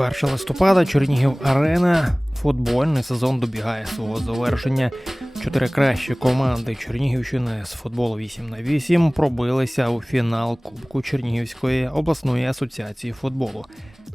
1 листопада Чернігів Арена. Футбольний сезон добігає свого завершення. Чотири кращі команди Чернігівщини з футболу 8 на 8 пробилися у фінал Кубку Чернігівської обласної асоціації футболу.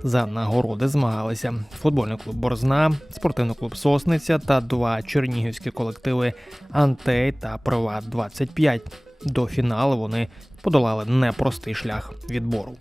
За нагороди змагалися футбольний клуб Борзна, спортивний клуб Сосниця та два чернігівські колективи Антей та Приват 25 До фіналу вони подолали непростий шлях відбору.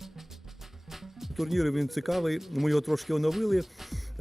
Турнір він цікавий. Ми його трошки оновили.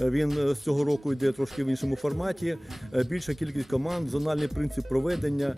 Е, Він е, з цього року йде трошки в іншому форматі. Е, Більша кількість команд, зональний принцип проведення,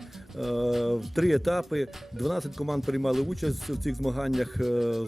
три етапи. 12 команд приймали участь в цих змаганнях.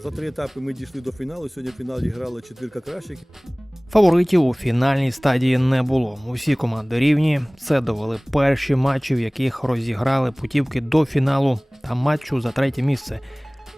За три етапи ми дійшли до фіналу. Сьогодні в фіналі грала четвірка кращих. Фаворитів у фінальній стадії не було. Усі команди рівні. Це довели перші матчі, в яких розіграли путівки до фіналу та матчу за третє місце.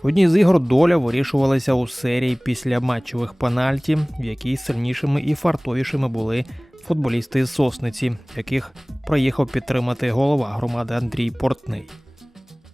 В одній з ігор доля вирішувалася у серії після матчових пенальті, в якій сильнішими і фартовішими були футболісти з Сосниці, яких приїхав підтримати голова громади Андрій Портний.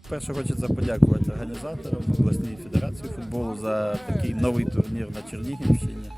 Перше хочеться подякувати організаторам обласній федерації футболу за такий новий турнір на Чернігівщині.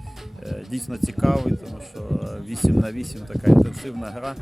Е, Дійсно цікавий, тому що 8 на 8 така інтенсивна гра,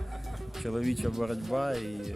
чоловіча боротьба і е,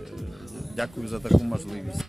дякую за таку можливість.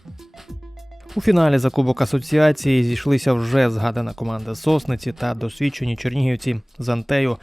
У фіналі за Кубок Асоціації зійшлися вже згадана команда Сосниці та досвідчені чернігівці з Антею.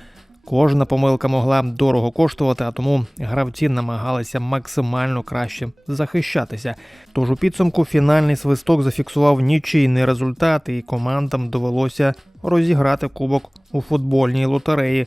Кожна помилка могла дорого коштувати, а тому гравці намагалися максимально краще захищатися. Тож у підсумку фінальний свисток зафіксував нічийний результат, і командам довелося розіграти кубок у футбольній лотереї.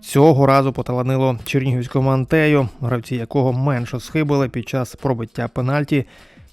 Цього разу поталанило чернігівському антею, гравці якого менше схибили під час пробиття пенальті,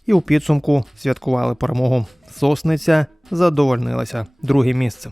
і у підсумку святкували перемогу. Сосниця задовольнилася другим місцем.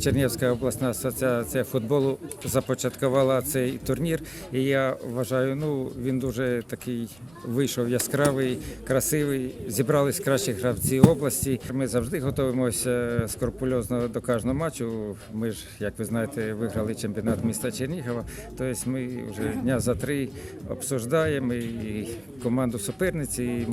Чернігівська обласна асоціація футболу започаткувала цей турнір, і я вважаю, ну він дуже такий вийшов яскравий, красивий. Зібрались кращі гравці області. Ми завжди готуємося скрупульозно до кожного матчу. Ми ж, як ви знаєте, виграли чемпіонат міста Чернігова. Тобто ми вже дня за три обсуждаємо і команду суперниці, і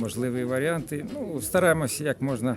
можливі варіанти. Ну стараємося як можна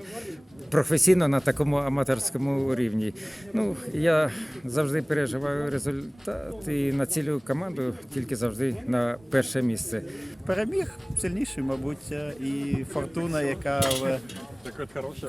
професійно на такому аматорському рівні. Ну, я завжди переживаю результат і націлюю команду тільки завжди на перше місце. Переміг сильніший, мабуть, і фортуна, яка в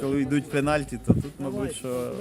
коли йдуть пенальті, то тут, мабуть, що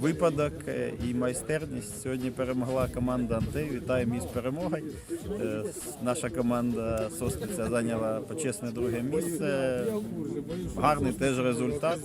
випадок е, і майстерність. Сьогодні перемогла команда Антей. Вітаємо із перемогою. Е, Наша команда Сосниця зайняла почесне друге місце. Гарний теж результат.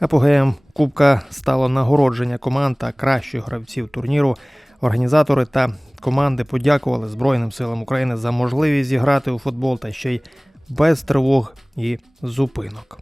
Апогеєм Кубка стало нагородження команд та кращих гравців турніру. Організатори та команди подякували Збройним силам України за можливість зіграти у футбол та ще й без тривог і зупинок.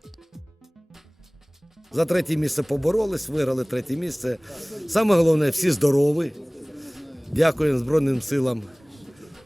За третє місце поборолись, виграли третє місце. Саме головне, всі здорові. Дякуємо Збройним силам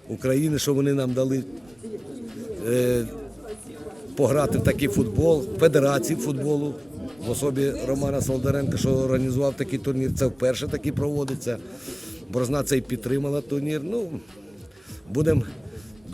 України, що вони нам дали е, пограти в такий футбол, Федерації футболу в особі Романа Солдаренка, що організував такий турнір. Це вперше такий проводиться. Борозна це і підтримала турнір. Ну, будемо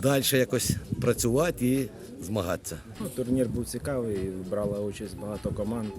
далі якось працювати і змагатися. Ну, Турнір був цікавий, брала участь багато команд.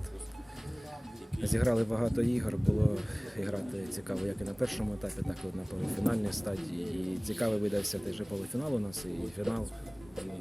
Зіграли багато ігор, було грати цікаво як і на першому етапі, так і на полуфінальній стадії. І цікавий видався теж і полуфінал у нас і фінал.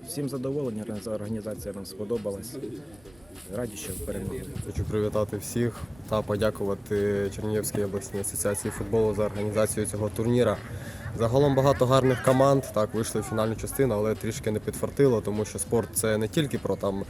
Всім задоволення, організація нам сподобалась. Раді, що перемогли. Хочу привітати всіх та подякувати Чернігівській обласній асоціації футболу за організацію цього турніра. Загалом багато гарних команд. Так, вийшли в фінальну частину, але трішки не підфартило, тому що спорт це не тільки про там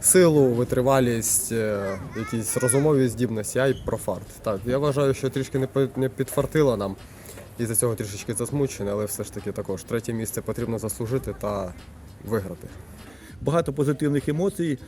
силу, витривалість, е, якісь розумові здібності, а й про фарт. Так, я вважаю, що трішки не підфартило нам. І за цього трішечки засмучений, але все ж таки також третє місце потрібно заслужити та виграти. Багато позитивних емоцій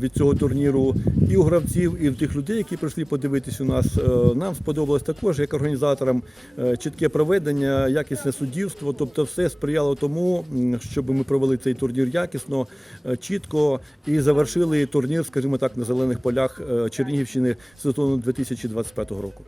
від цього турніру і у гравців, і в тих людей, які прийшли подивитись у нас. Е, Нам сподобалось також, як організаторам, е, чітке проведення, якісне суддівство. Тобто, все сприяло тому, щоб ми провели цей турнір якісно, е, чітко і завершили турнір, скажімо так, на зелених полях е, Чернігівщини сезону 2025 року.